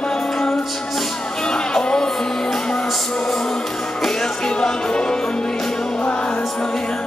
my conscience. I offer you my soul. Yes, if I go and be a wise man.